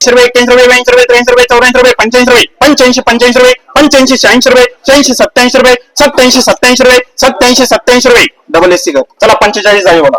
रुपये एक्क्याऐंशी रुपये ब्याऐंशी रुपये त्र्याऐंशी रुपये चौऱ्याऐंशी रुपये पंच्याऐंशी रुपये पंच्याऐंशी पंच्याऐंशी रुपये पंच्याऐंशी शहाऐंशी रुपये शहाऐंशी सत्याऐंशी रुपये सत्याऐंशी सत्याऐंशी रुपये सत्याऐंशी सत्याऐंशी रुपये. डबल एस सी कर. चला पंचेचाळीस झाले बोला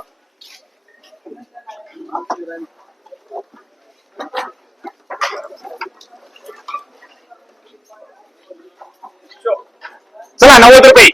चला नव्वद रुपये.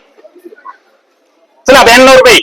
चला ब्याण्णव रुपये.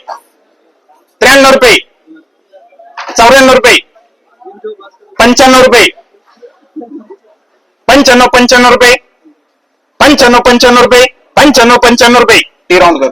त्र्याण्णव रुपये. चौऱ्याण्णव रुपये. पंच्याण्णव रुपये. पंच्याण्णव पंच्याण्णव रुपये पंच्याण्णव पंच्याण्णव रुपये पंच्याण्णव पंच्याण्णव रुपये ती राऊंड कर।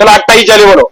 चला अठ्ठावीस झाले बोलो।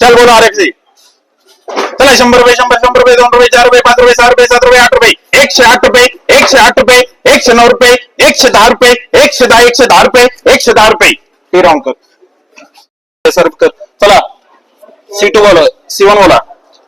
चल बोलो, आर सी चला, शंभर रुपये शंभर शंभर रुपये दोन रुपये चार रुपये पाच रुपये सहा रुपये सात रुपये आठ रुपये एकशे आठ रुपये एकशे आठ रुपये एकशे नऊ रुपये एकशे दहा रुपये एकशे दहा एकशे दहा रुपये एकशे दहा रुपये हे राऊंड कर। सर्व कर। चला सी टू बोला सी वन बोला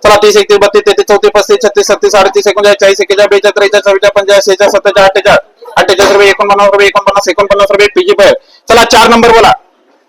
चला तीस एकतीस बत्तीस तेहतीस चौतीस पस्तीस छत्तीस सत्तीस अडतीस एकोणचाळीस चाळीस एकेचाळीस बेचाळीस त्रेचाळीस चव्वेचाळीस पंचाळीस शेचाळीस सत्तेचाळीस अठ्ठेचाळीस अठ्ठेचाळीस रुपये एकोणपन्नास रुपये एकोणपन्नास एकोणपन्नास रुपये पीजी बाहेर चला चार नंबर बोला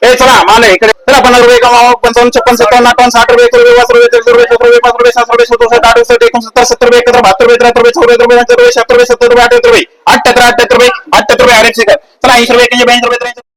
ए चला माल इकडे चला पन्नास रुपये पंचावन्न छप्पन सत्तावन्न अठ्ठावन्न साठ रुपये एकशे रुपये पाच रुपये चाळीस रुपये सत्तर रुपये पाच रुपये सात रुपये सदुसष्ट आठ अडुसष्ट एकोणसत्तर सत्तर रुपये एकत्र बहात्तर रुपये त्र्याहत्तर रुपये चौऱ्याहत्तर रुपये पंच्याहत्तर रुपये सत्तर रुपये सत्तर रुपये अठ्याहत्तर रुपये अठ्याहत्तर अठ्याहत्तर रुपये अठ्याहत्तर रुपये आरक्षी चला ऐंशी रुपये एकशे ब्याऐंशी रुपये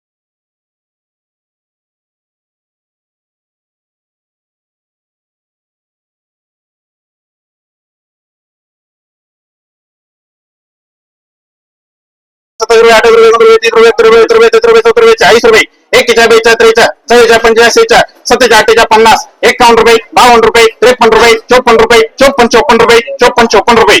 त्र्याऐंशी रुपये अठ्ठावीस रुपये रुपये तीस रुपये रुपये रुपये रुपये रुपये चाळीस रुपये. एक्केचाळीस बेचाळीस त्रेचाळीस चव्वेचाळीस पंचेचाळीस सेहेचाळीस सत्तेचाळीस पन्नास एकावन्न रुपये बावन्न रुपये त्रेपन्न रुपये चोपन्न रुपये चोपन्न चोपन्न रुपये चोपन्न चोपन्न रुपये.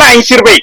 ऐंशी रुपये.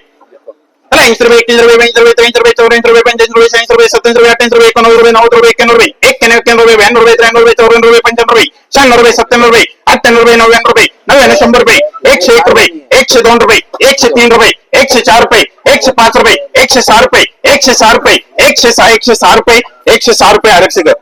ऐंशी रुपये एकतीस रुपये ब्याऐंशी रुपये त्र्याऐंशी रुपये चौऱ्याऐंशी रुपये पंच्याऐंशी रुपये शहाऐंशी रुपये सत्याऐंशी रुपये अठ्ठ्याऐंशी रुपये एकोणनव्वद रुपये नव्वद रुपये एक्क्याण्णव रुपये एक्क्याण्णव रुपये ब्याण्णव रुपये त्र्याण्णव रुपये चौऱ्याण्णव रुपये पंच्याण्णव रुपये शहाण्णव रुपये सत्त्याण्णव रुपये अठ्ठ्याण्णव रुपये नव्याण्णव रुपये नव्याण्णव शंभर रुपये एकशे एक रुपये एकशे दोन रुपये एकशे तीन रुपये एकशे चार रुपये एकशे पाच रुपये एकशे सहा रुपये एकशे सहा रुपये एकशे सहा एकशे सहा रुपये एकशे सहा रुपये आरक्षित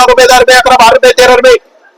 कर रुपये दहा रुपये अकरा बारा रुपये तेरा रुपये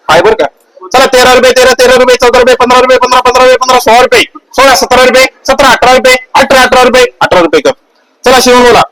फायबर का चला तेरा रुपये तेरा तेरा रुपये चौदा रुपये पंधरा रुपये पंधरा पंधरा रुपये पंधरा सोळा रुपये सोळा सतरा रुपये सतरा अठरा रुपये अठरा अठरा रुपये अठरा रुपये कर चला शिवून बोला।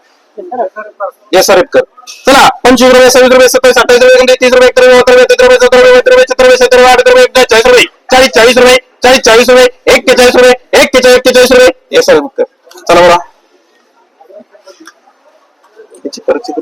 येस सर कर। चला, पंचवीस रुपये सव्वीस रुपये सत्तावीस अठ्ठावीस रुपये तीस रुपये एकतीस रुपये बत्तीस रुपये चौदा रुपये पंधरा रुपये सत्तर रुपये सत्तर रुपये अठरा रुपये चाळीस रुपये चाळीस चाळीस रुपये चाळीस चाळीस रुपये एक्केचाळीस रुपये एक्केचाळीस एक्केचाळीस रुपये येस सर कर। चला, बोला।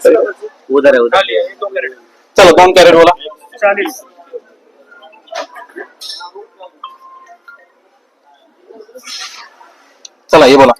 आहे? उधर है, उधर। वाला कौन कैरेट वाला चला, ये बोला।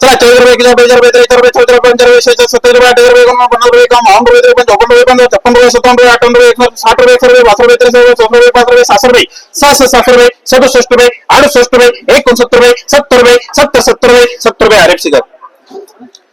चला, चौदह रुपए किलो बेचर बेचर इधर रुपए, चौदह रुपए पंचार रुपए छह सत्तर रुपए अठारह रुपए कम पंद्रह रुपए कम आठ रुपए तेरह चौपन रुपए, पंद्रह, छप्पन रुपए सत्तर रुपए आठ रुपए, एक साठ रुपए, एक रुपए, बासठ रुपए तेरह रुपए चौदह रुपए पाँच रुपए सासठ रुपए, सात सौ साठ रुपए सत्तर सौ रुपए आठ सौ रुपए एक कौन सत्तर रुपए सत्तर रुपए, सत्तर सत्तर रुपए सत्तर रुपए आरएफसी का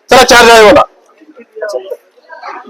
चला, चार जाए बोला।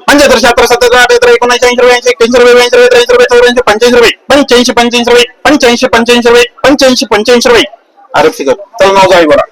पंच्याहत्तर शहात्तर सत्तर अठ्याहत्तर एकोणऐंशी ऐंशी रुपये ऐंशी एक्क्याऐंशी रुपये ब्याऐंशी रुपये त्र्याऐंशी रुपये चौऱ्याऐंशी पंच्याऐंशी रुपये पंच्याऐंशी पंच्याऐंशी रुपये पंच्याऐंशी पंच्याऐंशी रुपये पंच्याऐंशी पंच्याऐंशी रुपये. आरक्षित चल नाव नऊ बरा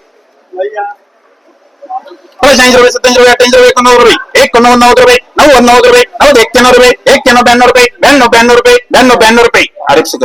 बोला शहाऐंशी रुपये सत्याऐंशी रुपये अठ्ठ्याऐंशी रुपये एकोणनव्वद रुपये. एकोणनव्वद नव्वद रुपये नव्वद नव्वद रुपये नव्वद एक्क्याण्णव रुपये एक्क्याण्णव ब्याण्णव रुपये ब्याण्णव ब्याण्णव रुपये ब्याण्णव ब्याण्णव रुपये. आरक्षित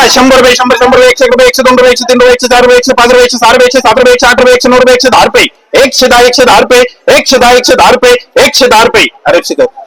सिगर चला शंभर रुपये शंभर शंभर रुपये एकशे एक रुपये एकशे दोन रुपये एकशे तीन रुपये एकशे चार रुपये एकशे पाच रुपये एकशे सहा रुपये एकशे सात रुपये एकशे आठ रुपये एकशे नऊ रुपये एकशे दहा रुपये एकशे दहा एकशे दहा रुपये एकशे दहा एकशे दहा रुपये एकशे दहा रुपये अरे शिकत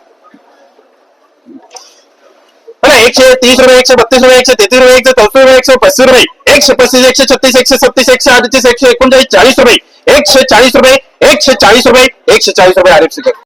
बरं एकशे तीस रुपये एकशे बत्तीस रुपये एकशे तेहतीस रुपये एकशे चौतीस रुपये एकशे पस्तीस रुपये एकशे पस्तीस एकशे छत्तीस एकशे सत्तीस एकशे अडतीस एकशे एकोणचाळीस चाळीस रुपये एकशे चाळीस रुपये एकशे चाळीस रुपये एकशे चाळीस रुपये अरे शिकत